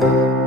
Podcast.